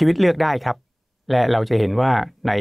ชีวิตเลือกได้ครับ และเราจะเห็นว่าใน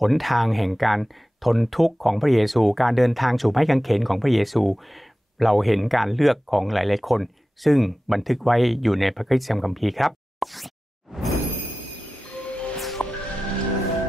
หนทางแห่งการทนทุกข์ของพระเยซู การเดินทางสู่ไม้กางเขนของพระเยซู เราเห็นการเลือกของหลาย ๆ คน ซึ่งบันทึกไว้อยู่ในพระคัมภีร์คัมภีร์ครับ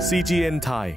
CGN ไทย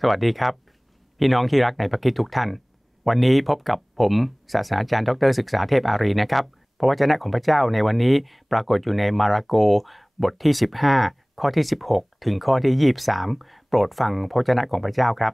สวัสดีครับ พี่น้องที่รักในพระคริสต์ทุกท่าน วันนี้พบกับผมศาสตราจารย์ ดร ศึกษาเทพอารีนะครับ พระวจนะของพระเจ้าในวันนี้ปรากฏอยู่ในมาระโกบทที่ 15 ข้อที่ 16 ถึงข้อที่ 23 โปรดฟังพระวจนะของพระเจ้าครับ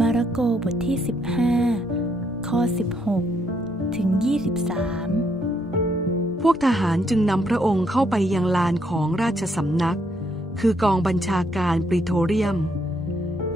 มาระโกบทที่ 15 ข้อ 16 ถึง 23 พวกทหารจึงนำพระองค์เข้าไปยังลานของราชสำนัก คือกองบัญชาการปริโทเรียม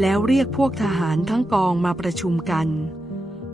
แล้วเรียกพวกทหารทั้งกองมาประชุมกัน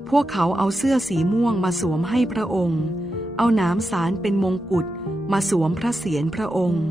พวกเขาเอาเสื้อสีม่วงมาสวมให้พระองค์ เอาหนามสารเป็นมงกุฎมาสวมพระเศียรพระองค์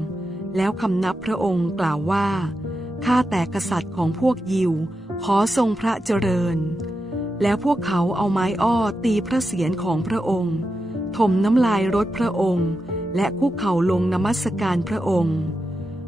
แล้วคำนับพระองค์กล่าวว่า ข้าแต่กษัตริย์ของพวกยิว ขอทรงพระเจริญ แล้วพวกเขาเอาไม้อ้อตีพระเศียรของพระองค์ ถมน้ำลายรถพระองค์ และคุกเข่าลงนมัสการพระองค์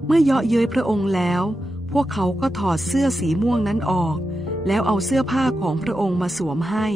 เมื่อเยาะเย้ยพระองค์แล้ว พวกเขาก็ถอดเสื้อสีม่วงนั้นออก แล้วเอาเสื้อผ้าของพระองค์มาสวมให้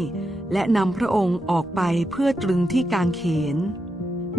และนำพระองค์ออกไปเพื่อตรึงที่กางเขน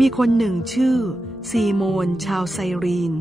มีคนหนึ่งชื่อ ซีโมน ชาวไซรีน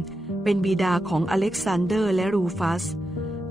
เป็นบิดาของอเล็กซานเดอร์และรูฟัส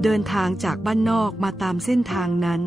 เดินทางจากบ้านนอกมาตามเส้นทางนั้น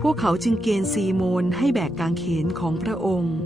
พวกเขาจึงเกณฑ์ซีโมนให้แบกกางเขนของพระองค์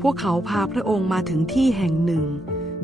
พวกเขาพาพระองค์มาถึงที่แห่งหนึ่ง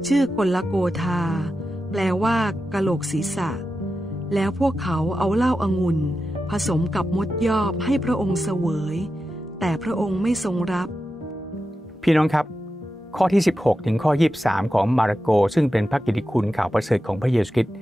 ชื่อกลโกธา แปลว่ากะโหลกศีรษะ แล้วพวกเขาเอาเหล้าอางุ่น ผสมกับมดยอบให้พระองค์เสวย แต่พระองค์ไม่ทรงรับ พี่น้องครับ ข้อที่ 16 ถึงข้อ 23 ของมาระโก ซึ่งเป็นพระกิติคุณข่าวประเสริฐของพระเยซูคริสต์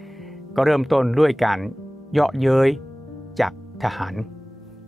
ก็เริ่มต้นด้วยการเยาะเย้ยจากทหาร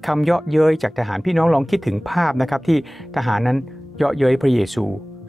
คำเยาะเย้ยจากทหารพี่น้องลองคิดถึงภาพนะครับ ที่ทหารนั้นเยาะเย้ยพระเยซู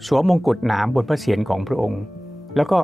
สวมมงกุฎหนามบนพระเศียรของพระองค์ แล้วก็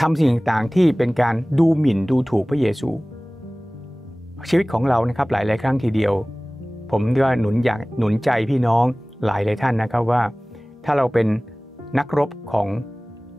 ทำสิ่งต่างๆที่เป็นการดูหมิ่นดูถูกพระเยซู ชีวิตของเรานะครับหลายๆครั้งทีเดียว ผมก็หนุนอยากหนุนใจพี่น้องหลายหลายท่านนะครับว่า ถ้าเราเป็นนักรบของ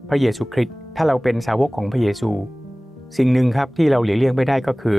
พระเยซูคริสต์ถ้าเราเป็นสาวกของพระเยซู สิ่งหนึ่งครับที่เราหลีกเลี่ยงไม่ได้ก็คือ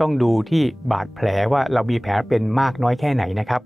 ต้องดูที่บาดแผลว่าเรามีแผลเป็นมากน้อยแค่ไหนนะครับ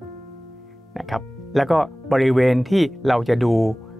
นะครับ แล้วก็บริเวณที่เราจะดู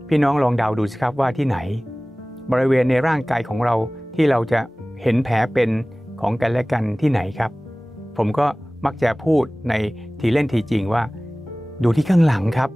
พี่น้องลองเดาดูสิครับว่าที่ไหน บริเวณในร่างกายของเราที่เราจะเห็นแผลเป็นของกันและกันที่ไหนครับ ผมก็มักจะพูดในทีเล่นทีจริงว่า ดูที่ข้างหลังครับ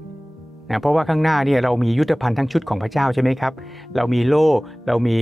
นะเพราะว่าข้างหน้าเนี่ยเรามียุทธภัณฑ์ทั้งชุดของพระเจ้าใช่ไหมครับ เรามีโล่ เรามี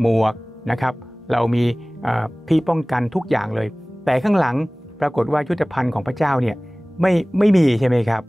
หมวกนะครับ เรามีพี่ป้องกันทุกอย่างเลย แต่ข้างหลังปรากฏว่ายุทธภัณฑ์ของพระเจ้าเนี่ยไม่ไม่มีใช่ไหมครับ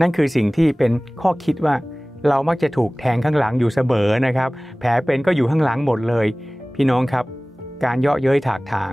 นั่นคือสิ่งที่เป็นข้อคิดว่า เรามักจะถูกแทงข้างหลังอยู่เสมอนะครับ แผลเป็นก็อยู่ข้างหลังหมดเลย พี่น้องครับ การเยาะเย้ยถากถาง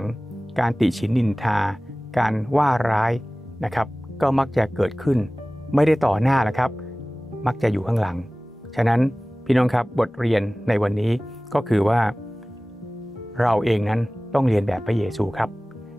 การติฉินนินทา การว่าร้ายนะครับ ก็มักจะเกิดขึ้น ไม่ได้ต่อหน้าล้วครับ มักจะอยู่ข้างหลัง ฉะนั้นพี่น้องครับบทเรียนในวันนี้ก็คือว่า เราเองนั้นต้องเรียนแบบพระเยซูครับ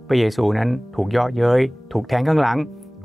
พระเยซูนั้นถูกเยาะเย้ย ถูกแทงข้างหลัง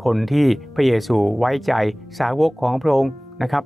คนที่พระเยซูไว้ใจสาวกของพระองค์นะครับ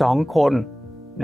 สองคน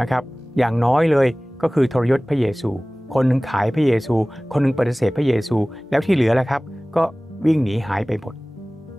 นะครับอย่างน้อยเลยก็คือทรยศพระเยซู คนหนึ่งขายพระเยซู คนหนึ่งปฏิเสธพระเยซู แล้วที่เหลือแล้วครับ ก็วิ่งหนีหายไปหมด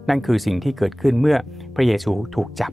นั่นคือสิ่งที่เกิดขึ้นเมื่อพระเยซูถูกจับ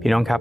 พี่น้องครับ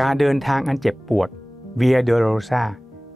การเดินทางอันเจ็บปวด Via Dolorosa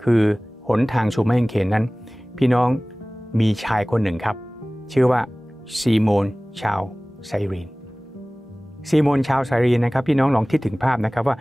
คือหนทางสู่ไม้กางเขนนั้น พี่น้องมีชายคนหนึ่งครับ ชื่อว่าซีโมนชาวไซรีนซีโมนชาวไซรีนนะครับ พี่น้องลองคิดถึงภาพนะครับว่า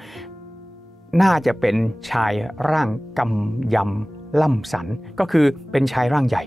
น่าจะเป็นชายร่างกำยำล่ำสัน ก็คือเป็นชายร่างใหญ่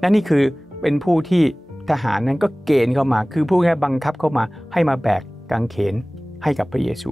และนี่คือเป็นผู้ที่ทหารนั้นก็เกณฑ์เข้ามา คือผู้แค่บังคับเข้ามาให้มาแบกกางเขนให้กับพระเยซู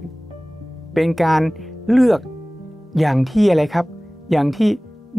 เป็นการเลือกอย่างที่อะไรครับ อย่างที่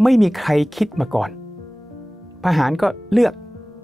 ไม่มีใครคิดมาก่อนทหารก็เลือก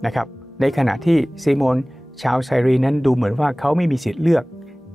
นะครับ ในขณะที่ซีโมนชาวไซรีนั้นดูเหมือนว่าเขาไม่มีสิทธิ์เลือก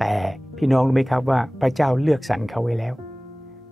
แต่ พี่น้องรู้ไหมครับว่าพระเจ้าเลือกสรรเขาไว้แล้ว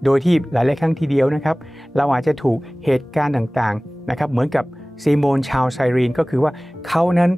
โดยที่หลายๆครั้งทีเดียวนะครับ เราอาจจะถูกเหตุการณ์ต่างๆนะครับ เหมือนกับซีโมนชาวไซรีนก็คือว่าเขานั้น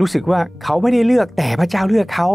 รู้สึกว่าเขาไม่ได้เลือกแต่พระเจ้าเลือกเขา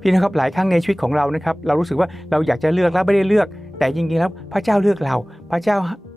พี่นะครับหลายครั้งในชีวิตของเรานะครับ เรารู้สึกว่าเราอยากจะเลือกแล้วไม่ได้เลือก แต่จริงๆแล้วพระเจ้าเลือกเรา พระเจ้า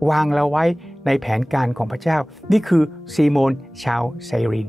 วางเราไว้ในแผนการของพระเจ้า นี่คือซีโมนชาวไซริน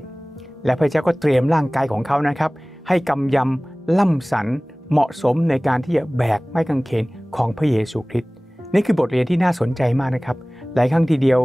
และพระเจ้าก็เตรียมร่างกายของเขานะครับ ให้กำยำล่ำสัน เหมาะสมในการที่จะแบกไม้กางเขนของพระเยซูคริสต์นี่คือบทเรียนที่น่าสนใจมากนะครับ หลายครั้งทีเดียว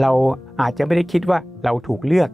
เราอาจจะไม่ได้คิดว่าเราถูกเลือก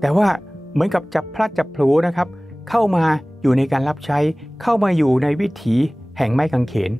แต่ว่าเหมือนกับจับพลัดจับผลูนะครับ เข้ามาอยู่ในการรับใช้ เข้ามาอยู่ในวิถีแห่งไม้กางเขน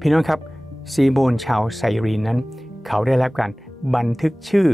พี่น้องครับซีโมนชาวไซรีนนั้น เขาได้รับการบันทึกชื่อ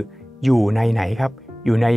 อยู่ในไหนครับ อยู่ใน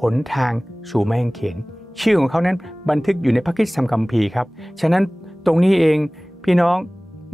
หนทางสู่ไม้กางเขน ชื่อของเขานั้นบันทึกอยู่ในพระคิดสัมคัมภีร์ครับ ฉะนั้นตรงนี้เองพี่น้อง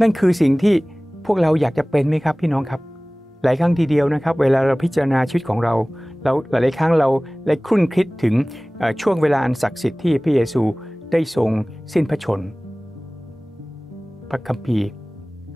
นั่นคือสิ่งที่พวกเราอยากจะเป็นไหมครับพี่น้องครับ หลายครั้งทีเดียวนะครับ เวลาเราพิจารณาชีวิตของเราเราหลายครั้งเราได้ครุ่นคิดถึงช่วงเวลาอันศักดิ์สิทธิ์ที่พระเยซูได้ทรงสิ้นพระชน พระคัมภีร์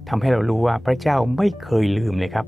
ทำให้เรารู้ว่าพระเจ้าไม่เคยลืมเลยครับ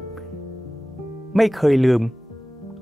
ไม่เคยลืม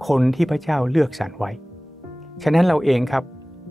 คนที่พระเจ้าเลือกสรรไว้ ฉะนั้นเราเองครับ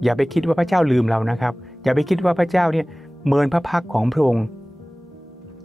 อย่าไปคิดว่าพระเจ้าลืมเรานะครับ อย่าไปคิดว่าพระเจ้าเนี่ยเมินพระพักของพระองค์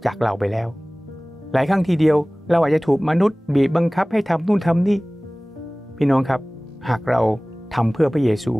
จากเราไปแล้ว หลายครั้งทีเดียวเราอาจจะถูกมนุษย์บีบบังคับให้ทำนู่นทำนี่ พี่น้องครับ หากเราทำเพื่อพระเยซู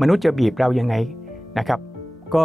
มนุษย์จะบีบเรายังไงนะครับ ก็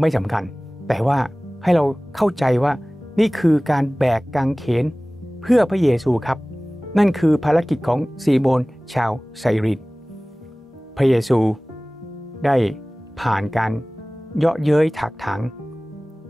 ไม่สำคัญ แต่ว่าให้เราเข้าใจว่านี่คือการแบกกางเขนเพื่อพระเยซูครับ นั่นคือภารกิจของซีโมนชาวไซรินพระเยซู ได้ผ่านการเยาะเย้ยถักถัง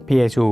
พระเยซู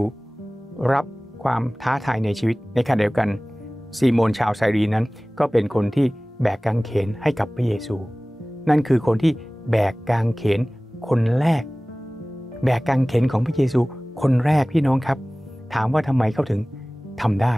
รับความท้าทายในชีวิตในขณะเดียวกันซีโมนชาวไซรีนั้น ก็เป็นคนที่แบกกางเขนให้กับพระเยซู นั่นคือคนที่แบกกางเขนคนแรก แบกกางเขนของพระเยซูคนแรกพี่น้องครับ ถามว่าทำไมเขาถึงทำได้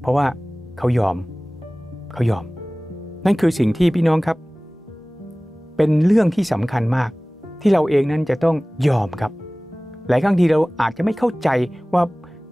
เพราะว่าเขายอมเขายอม นั่นคือสิ่งที่พี่น้องครับ เป็นเรื่องที่สำคัญมาก ที่เราเองนั้นจะต้องยอมครับ หลายครั้งทีเราอาจจะไม่เข้าใจว่า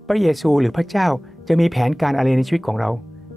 พระเยซูหรือพระเจ้าจะมีแผนการอะไรในชีวิตของเรา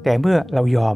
แต่เมื่อเรายอม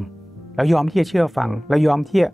เรายอมที่จะเชื่อฟัง เรายอมที่จะ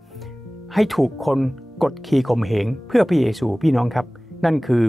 ให้ถูกคนกดขี่ข่มเหงเพื่อพระเยซูพี่น้องครับ นั่นคือ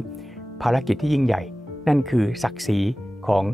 ภารกิจที่ยิ่งใหญ่ นั่นคือศักดิ์ศรีของ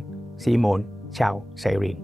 ซีโมน ชาวไซริน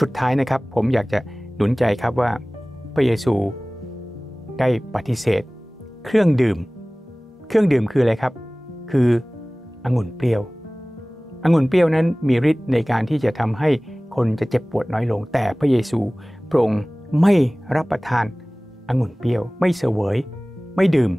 สุดท้ายนะครับผมอยากจะหนุนใจครับว่าพระเยซู ได้ปฏิเสธ เครื่องดื่ม เครื่องดื่มคืออะไรครับ คือองุ่นเปรี้ยวองุ่นเปรี้ยวนั้นมีฤทธิ์ในการที่จะทำให้คนจะเจ็บปวดน้อยลง แต่พระเยซูพระองค์ไม่รับประทานองุ่นเปรี้ยว ไม่เสวย ไม่ดื่ม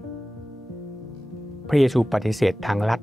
พระเยซูปฏิเสธทางลัด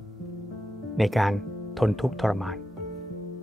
ในการทนทุกข์ทรมาน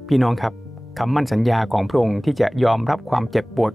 พี่น้องครับคำมั่นสัญญาของพระองค์ที่จะยอมรับความเจ็บปวด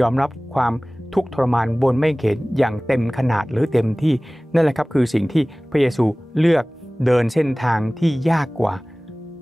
ยอมรับความ ทุกทรมานบนไม่เข็นอย่างเต็มขนาดหรือเต็มที่นั่นแหละครับคือสิ่งที่พระเยซูเลือกเดินเส้นทางที่ยากกว่า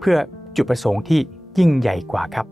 เพื่อจุดประสงค์ที่ยิ่งใหญ่กว่าครับ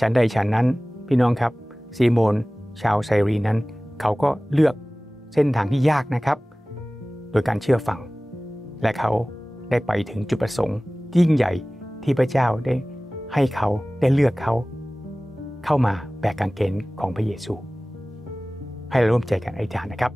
ฉันใดฉันนั้นพี่น้องครับซีโมน ชาวไซรีนั้น เขาก็เลือกเส้นทางที่ยากนะครับ โดยการเชื่อฟัง และเขาได้ไปถึงจุดประสงค์ยิ่งใหญ่ที่พระเจ้าได้ให้เขาได้เลือกเขา เข้ามาแบกกางเกณฑ์ของพระเยซู ให้เราร่วมใจกันอธิษฐานนะครับ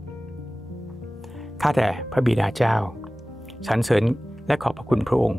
ข้าแต่พระบิดาเจ้าสรรเสริญและขอบพระคุณพระองค์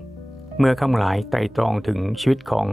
เมื่อข้าหลายไตรตรองถึงชีวิตของ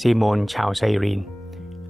ซีโมนชาวไซรีน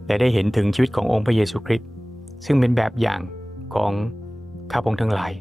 และได้เห็นถึงชีวิตขององค์พระเยซูคริสต์ซึ่งเป็นแบบอย่างของข้าพงทั้งหลาย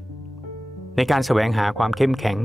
ในการแสวงหาความเข้มแข็ง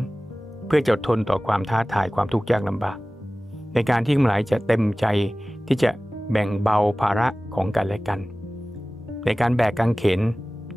เพื่อจะทนต่อความท้าทายความทุกข์ยากลำบาก ในการที่ข้าหลายจะเต็มใจที่จะแบ่งเบาภาระของกันและกัน ในการแบกกางเขน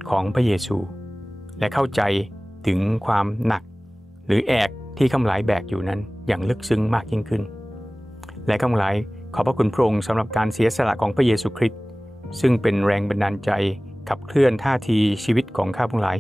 ของพระเยซู และเข้าใจถึงความหนัก หรือแอกที่ข้ามหลายแบกอยู่นั้นอย่างลึกซึ้งมากยิ่งขึ้น และข้ามหลายขอบพระคุณพระองค์สำหรับการเสียสละของพระเยซูคริสต์ซึ่งเป็นแรงบันดาลใจขับเคลื่อนท่าทีชีวิตของข้าพงหลาย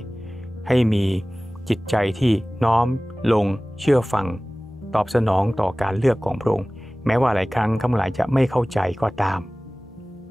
ให้มีจิตใจที่น้อมลงเชื่อฟัง ตอบสนองต่อการเลือกของพระองค์แม้ว่าหลายครั้งข้าพงหลายจะไม่เข้าใจก็ตาม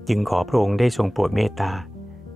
จึงขอพระองค์ได้ทรงโปรดเมตตา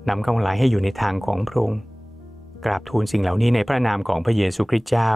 นำข้าพงหลายให้อยู่ในทางของพระองค์กราบทูลสิ่งเหล่านี้ในพระนามของพระเยซูคริสต์เจ้า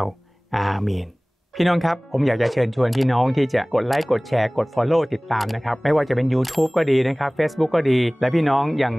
อาเมน พี่น้องครับ ผมอยากจะเชิญชวนพี่น้องที่จะกดไลค์กดแชร์กด Follow ติดตามนะครับ ไม่ว่าจะเป็น YouTube ก็ดีนะครับ Facebook ก็ดี และพี่น้องยัง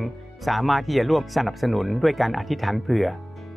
สามารถที่จะร่วมสนับสนุนด้วยการอธิษฐานเผื่อ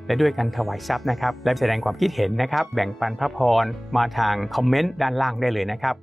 และด้วยการถวายทรัพย์นะครับ และแสดงความคิดเห็นนะครับ แบ่งปันพระพรมาทางคอมเมนต์ด้านล่างได้เลยนะครับ